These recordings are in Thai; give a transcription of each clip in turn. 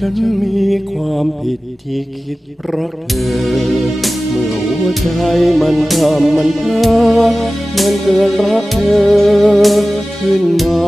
ฉันมีความผิดที่คิดรักเธอ เมื่อหัวใจมันทำมันพลาดมันเกิดรักเธอขึ้นมา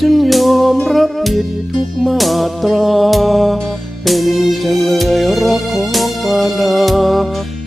ฉันยอมรับผิดทุกมาตรา เป็นจังเลยรักของกาดา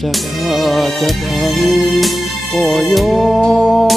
จะฆ่าจะพังก็ยอม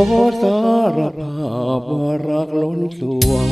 ขอสารภาพว่ารักล้นสวง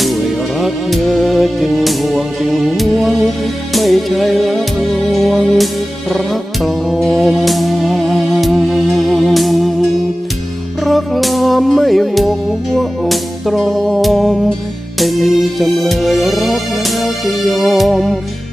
ด้วยรักเธอจึงห่วงจึงห่วง ไม่ใช่รักลวง รักปลอมรักลามไม่หมกหัวอกตรอม เป็นจำเลยรักแล้วจะยอม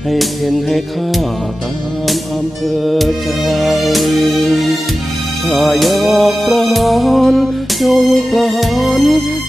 ให้เห็นให้ค่าตามอำเภอใจ ถ้าอยากประหารจงประหาร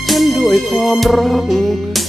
ฉันด้วยความรัก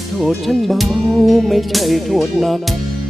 โทษฉันเบาไม่ใช่โทษหนัก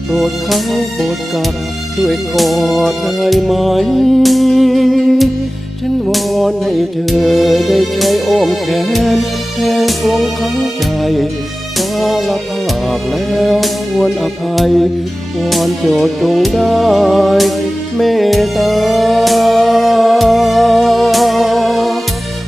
โปรดเขาโปรดกลับด้วยกอดได้ไหม ฉันวอนให้เธอได้ใช้อ้อมแขนแทนปวงขังใจสารภาพแล้วควรอภัย วอนโจทย์จงได้เมตตา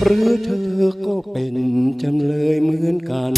หรือเธอก็เป็นจำเลยเหมือนกัน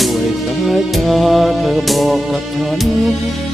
ด้วยสายตาเธอบอกกับฉัน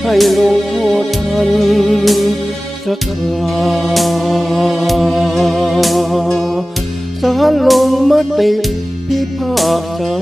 ให้ลงโทษฉันสักคราสารลงมติพิพากษา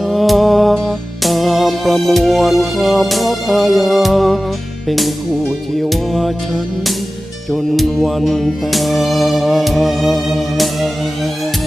ตามประมวลความรักอาญาเป็นคู่ที่ว่าฉันจนวันตาย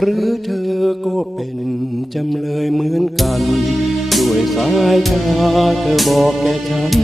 หรือเธอก็เป็นจำเลยเหมือนกัน ด้วยสายตาเธอบอกแก่ฉัน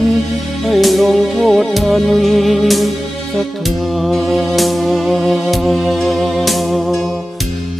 ให้ลงโทษทันสักครา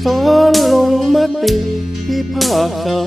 สารลงมติพิพากษา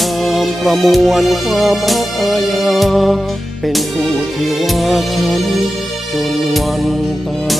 ตามประมวลความอาญา เป็นผู้ที่ว่าฉันจนวันตาย